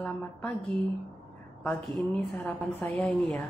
Selamat pagi. Pagi ini sarapan saya ini ya.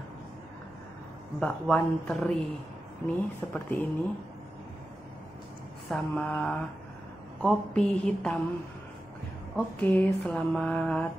Bakwan teri. Ini seperti ini. Sama kopi hitam. Oke, selamat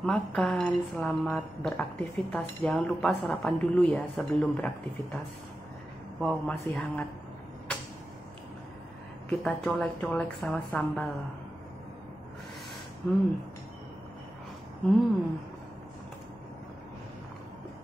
makan, selamat beraktivitas. Jangan lupa sarapan dulu ya sebelum beraktivitas. Wow, masih hangat. Kita colek-colek sama sambal. Hmm. Hmm.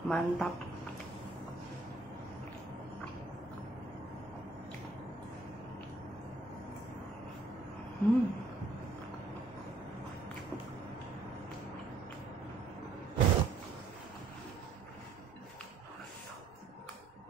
Mantap. Hmm.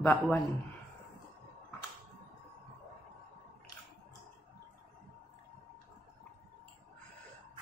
Bakwan.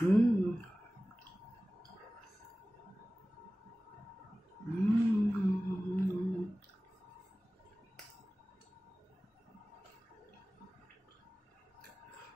Hmm.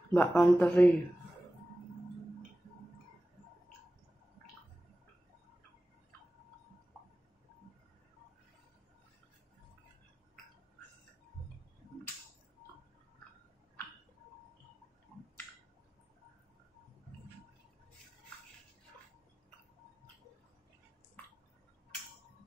Bakwan teri.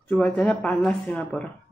Cuacanya panas Singapura.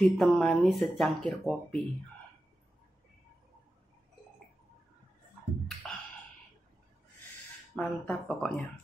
Ditemani secangkir kopi. Mantap pokoknya.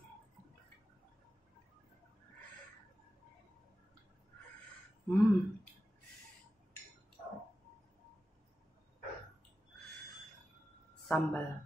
Hmm. sambal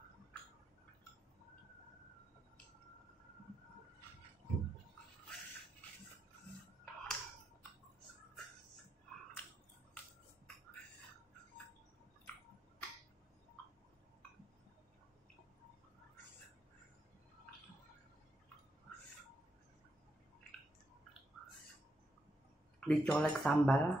dicolek sambal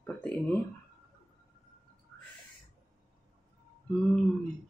seperti ini. Hmm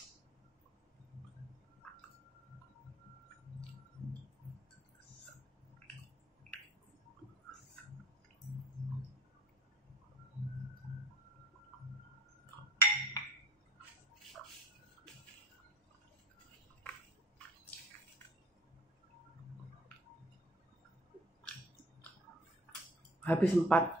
habis empat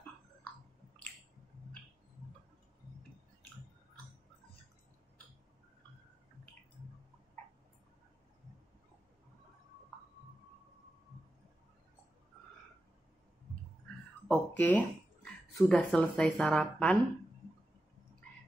Oke, sudah selesai sarapan.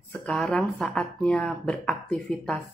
Sekarang saatnya beraktivitas.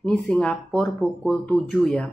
Ini Singapura pukul 7 ya.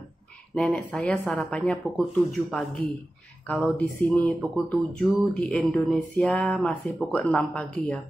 Nenek saya sarapannya pukul 7 pagi. Kalau di sini pukul 7, di Indonesia masih pukul 6 pagi ya.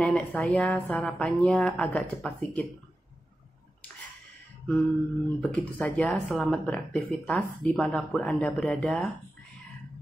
Nenek saya sarapannya agak cepat sedikit. Hmm, begitu saja, selamat beraktivitas di mana pun Anda berada.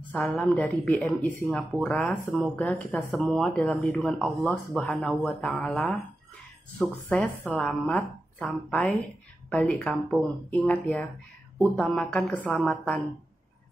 Salam dari BMI Singapura. Semoga kita semua dalam lindungan Allah Subhanahu wa Ta'ala sukses, selamat sampai balik kampung. Ingat ya, utamakan keselamatan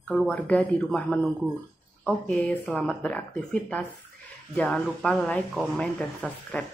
keluarga di rumah menunggu. Oke, selamat beraktivitas. Jangan lupa like, komen, dan subscribe.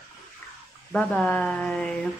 Bye-bye.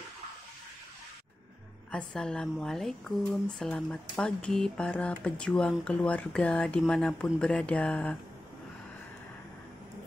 Assalamualaikum, selamat pagi para pejuang keluarga di mana pun berada.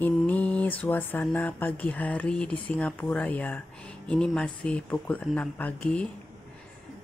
Ini suasana pagi hari di Singapura ya. Ini masih pukul 6 pagi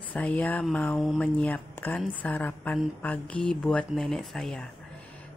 saya mau menyiapkan sarapan pagi buat nenek saya.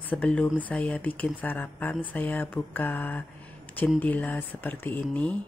Sebelum saya bikin sarapan, saya buka jendela seperti ini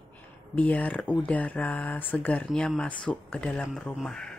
biar udara segarnya masuk ke dalam rumah.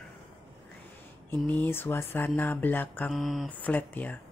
ini suasana belakang flat ya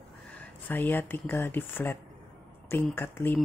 saya tinggal di flat tingkat 5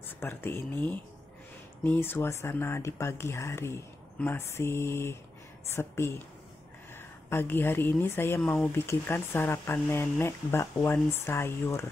seperti ini ini suasana di pagi hari masih sepi. Pagi hari ini saya mau bikinkan sarapan nenek bakwan sayur.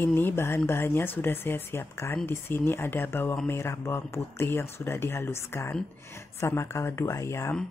Ini bahan-bahannya sudah saya siapkan. Di sini ada bawang merah bawang putih yang sudah dihaluskan sama kaldu ayam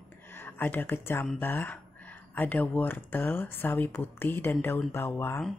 ada kecambah, ada wortel, sawi putih dan daun bawang,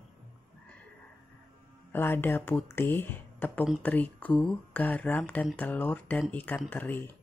lada putih, tepung terigu, garam dan telur dan ikan teri.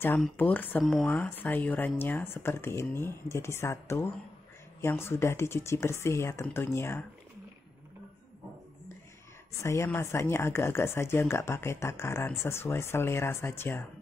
Campur semua sayurannya seperti ini jadi satu yang sudah dicuci bersih ya tentunya. Saya masaknya agak-agak saja nggak pakai takaran sesuai selera saja.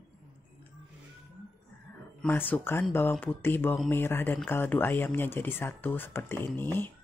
Masukkan bawang putih, bawang merah, dan kaldu ayamnya jadi satu seperti ini.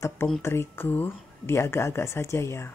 Tepung terigu diagak-agak saja ya.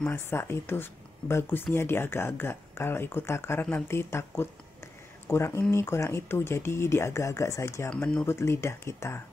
Masak itu bagusnya diagak-agak. Kalau ikut takaran nanti takut kurang ini, kurang itu. Jadi diagak-agak saja menurut lidah kita.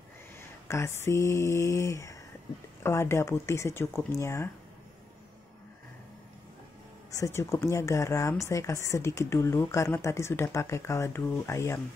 Kasih lada putih secukupnya secukupnya garam saya kasih sedikit dulu karena tadi sudah pakai kaldu ayam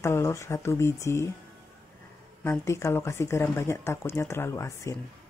telur satu biji nanti kalau kasih garam banyak takutnya terlalu asin.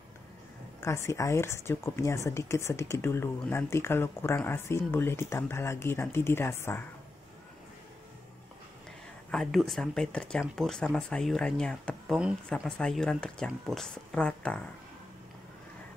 Kasih air secukupnya sedikit-sedikit dulu. Nanti kalau kurang asin boleh ditambah lagi. Nanti dirasa. Aduk sampai tercampur sama sayurannya. Tepung sama sayuran tercampur. Rata.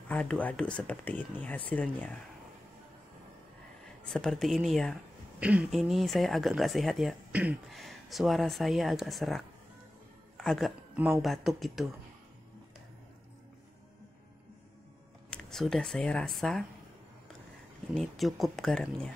Aduk-aduk seperti ini hasilnya. Seperti ini ya. Ini saya agak nggak sehat ya. Suara saya agak serak. Agak mau batuk gitu. Sudah saya rasa ini cukup garamnya.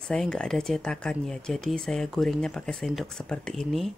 Saya nggak ada cetakan ya jadi saya gorengnya pakai sendok seperti ini.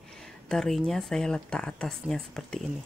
Terinya saya letak atasnya seperti ini.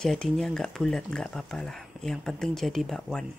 Jadinya nggak bulat nggak apa-apa lah. Yang penting jadi bakwan.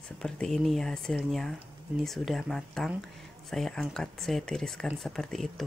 Seperti ini ya hasilnya. Ini sudah matang saya angkat saya tiriskan seperti itu.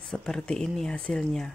Seperti ini hasilnya.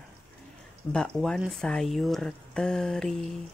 Bakwan sayur teri.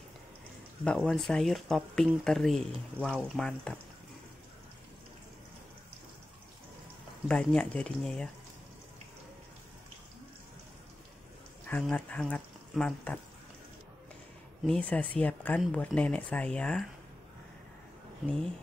Bakwan sayur topping teri. Wow mantap. Banyak jadinya ya. Hangat-hangat mantap ini saya siapkan buat nenek saya. Nih.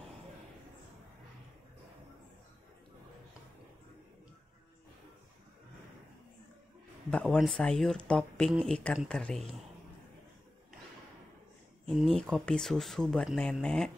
Bakwan sayur topping ikan teri. Ini kopi susu buat nenek.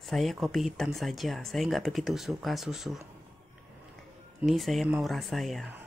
Saya kopi hitam saja, saya nggak begitu suka susu. Ini saya mau rasa ya.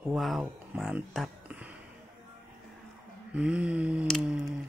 Wow, mantap. Hmm.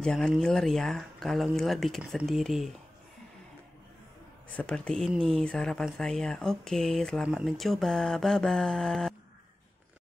Jangan ngiler ya, kalau ngiler bikin sendiri. Seperti ini sarapan saya. Oke, selamat mencoba. Bye bye.